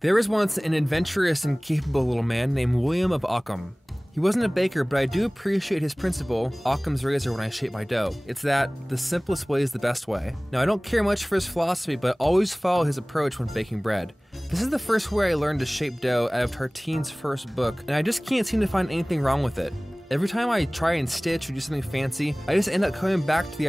There was once an adventurous and capable little man named William of Ockham. He wasn't a baker, but I do appreciate his principle, Occam's razor, when I shape my dough. It's that the simplest way is the best way. Now, I don't care much for his philosophy, but always follow his approach when baking bread. This is the first way I learned to shape dough out of Tartine's first book, and I just can't seem to find anything wrong with it. Every time I try and stitch or do something fancy, I just end up coming back to the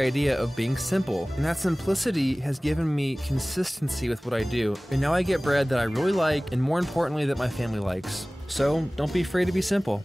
idea of being simple. And that simplicity has given me consistency with what I do. And now I get bread that I really like, and more importantly, that my family likes. So don't be afraid to be simple.